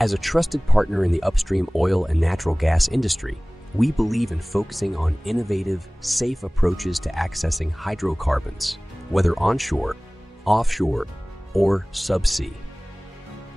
As a trusted partner in the upstream oil and natural gas industry, we believe in focusing on innovative, safe approaches to accessing hydrocarbons, whether onshore, offshore, or subsea.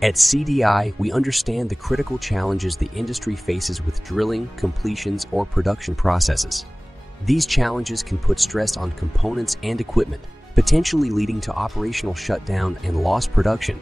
At CDI, we understand the critical challenges the industry faces with drilling, completions, or production processes. These challenges can put stress on components and equipment, potentially leading to operational shutdown and lost production.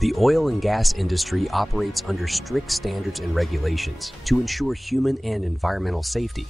The oil and gas industry operates under strict standards and regulations to ensure human and environmental safety.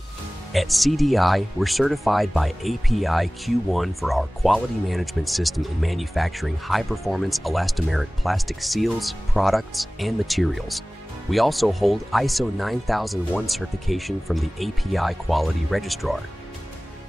At CDI, we're certified by API Q1 for our quality management system in manufacturing high performance elastomeric plastic seals, products, and materials. We also hold ISO 9001 certification from the API Quality Registrar.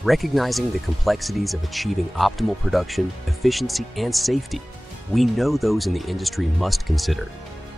Recognizing the complexities of achieving optimal production, efficiency, and safety, we know those in the industry must consider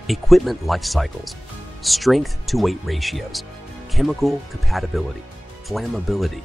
equipment life cycles, strength to weight ratios, chemical compatibility, flammability,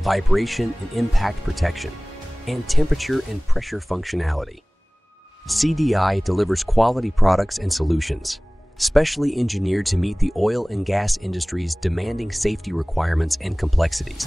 vibration and impact protection, and temperature and pressure functionality. CDI delivers quality products and solutions, specially engineered to meet the oil and gas industry's demanding safety requirements and complexities.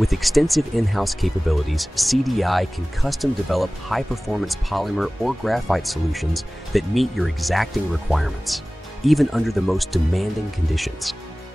With extensive in-house capabilities, CDI can custom develop high-performance polymer or graphite solutions that meet your exacting requirements, even under the most demanding conditions.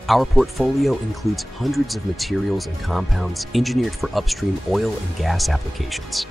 Our portfolio includes hundreds of materials and compounds engineered for upstream oil and gas applications.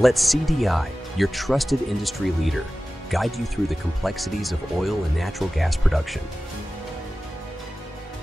Let CDI, your trusted industry leader, guide you through the complexities of oil and natural gas production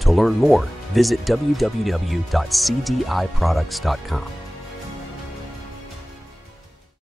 to learn more, visit www.cdiproducts.com.